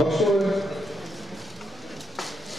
Боксеры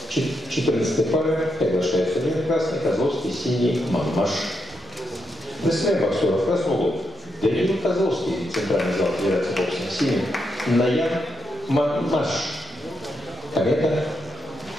14 пары приглашается один красный, Козловский, синий, Мамаш. Восьмая боксеров красного угол. Даниил Козловский, центральный зал Федерации бокса, синий, Наян Мамаш. Комета,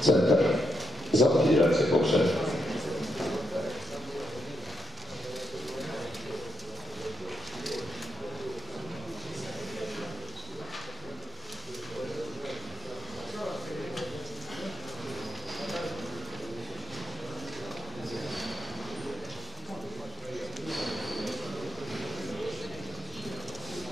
центр, зал Федерации бокса.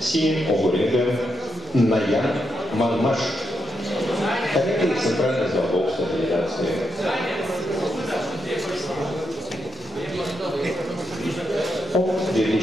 Синим Огуренко, Наян Манмаш. Коллеги Центральный зал бокса Федерации.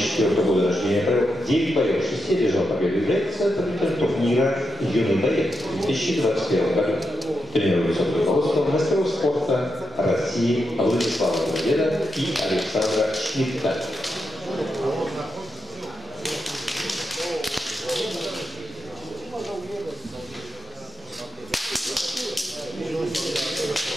2004 года рождения провел 9 боев, 6 одержал победу. Является победителем турнира «Юный боец» в 2021 году. Тренер высокого руководства мастеров спорта России Владислава Победа и Александра Шмидта.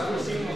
por cima.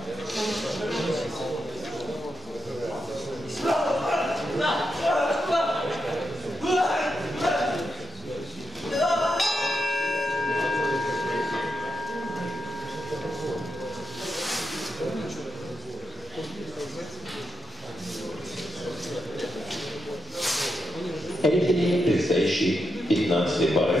Рефери предстоящей 15 пары.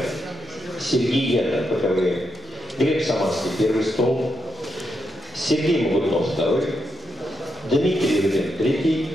Сергей Ятов, ПКВ. Глеб Самарский, первый стол. Сергей Могутнов, второй. Дмитрий Рыбин, третий.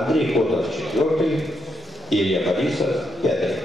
Андрей Котов, четвертый. Илья Борисов, пятый.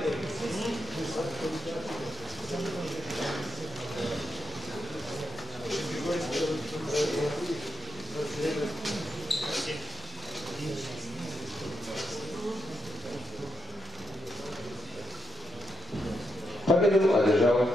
Победу одержал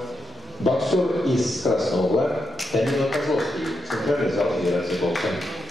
боксер из красного угла Данила Козловский, центральный зал Федерации бокса.